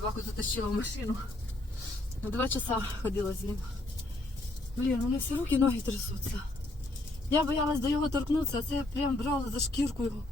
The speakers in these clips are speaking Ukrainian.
собаку затащила в машину. На два часа ходила з ним. Блін, у мене всі руки ноги трясуться. Я боялась до його торкнутися, а це я прям брала за шкірку його.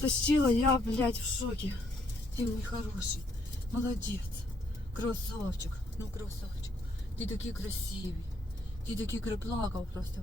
Тащила, я, блядь, в шокі. Ти мій хороший. Молодець. Красавчик. Ну, красавчик. Ти такий красивий. Ти такий плакав просто.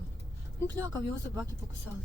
Він плакав, його собаки покусали.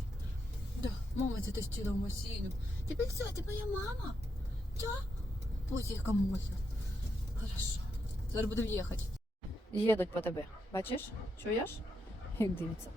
Да, мама затащила в машину. Теперь все, ти моя мама. Да? Пузіка моя. Хорошо. Зараз будемо їхати. Їдуть по тебе. Бачиш? Чуєш? Як дивиться.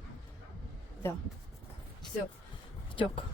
Да. Все. Втек.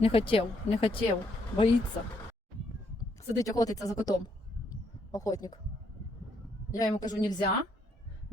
Не хотів, не хотів. Боїться. Сидить, охотиться за котом. Охотник. Я йому кажу, нельзя.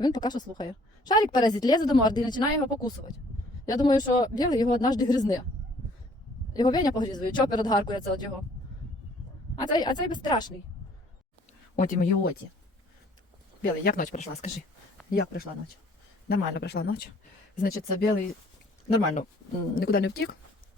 Він поки що слухає. Шарик паразит лізе до морди і починає його покусувати. Я думаю, що білий його однажды гризне. Його Веня погрізує, чопер відгаркується від його. А цей, а цей безстрашний. Оті мої оті. Білий, як ніч пройшла, скажи. Як пройшла ніч? Нормально пройшла ніч. Значить, це білий нормально, нікуди не втік.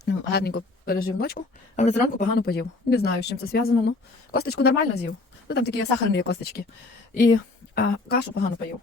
Гарненько пережив ночку, але зранку погано поїв. Не знаю, з чим це зв'язано. Ну, косточку нормально з'їв. Ну там такі сахарні косточки. І а, кашу погано поїв.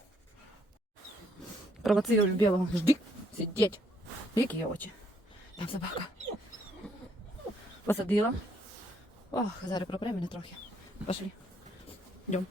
Провоцирую білого. Жди, сидіть. Які очі. Там собака. Посадила. Ох, зараз пропре мене трохи. Пошли. Йдем.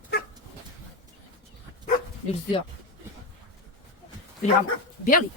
Нельзя. Прям белый.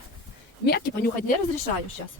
Метки понюхать не разрешаю сейчас.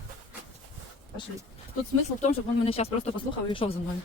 Пошли. Тут смысл в том, чтобы он меня сейчас просто послухав и йшов за мною.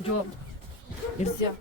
Идем. Нельзя.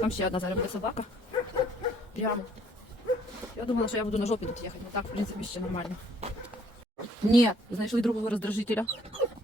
Там ще одна зараз буде собака. Прямо. Я думала, що я буду на жопі тут їхати. Ну так, в принципі, ще нормально. Ні, знайшли другого роздражителя.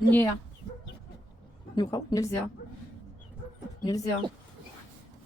Ні. Нюхав? Нельзя. Нельзя.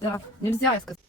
Да, нельзя, я сказала.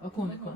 Окунку.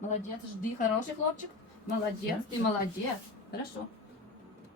Молодец, жди, хороший хлопчик. Молодец, ты молодец. Хорошо.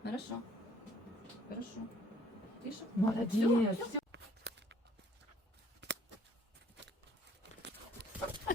Хорошо. Хорошо. Тише. Молодец.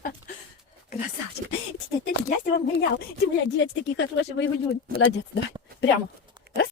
Красавчик. Тетя, я вам гулял. Ты молодец, такие хорошие мои гулюнь. Молодец, давай. Прямо. Раз.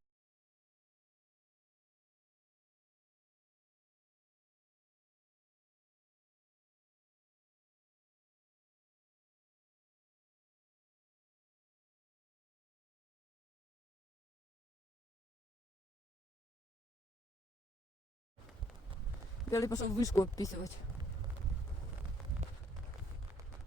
Белый пошел вышку обписывать.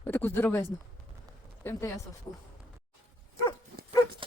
Вот такую здоровезну. МТСовскую.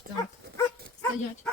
Так. Стоять.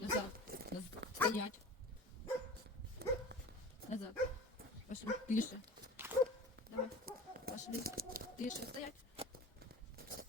Назад. Назад. Стоять. Назад. Пошли. Тише. Давай. Пошли. Тише. Стоять.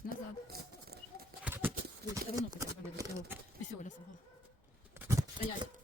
Назад. Ой, равно хотя бы до цього пісюля свого. Стоять.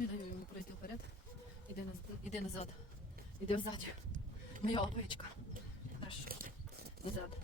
Не даю йому пройти вперед. Іди назад. Іди назад. Іди взад. Моя овечка. Хорошо. Назад.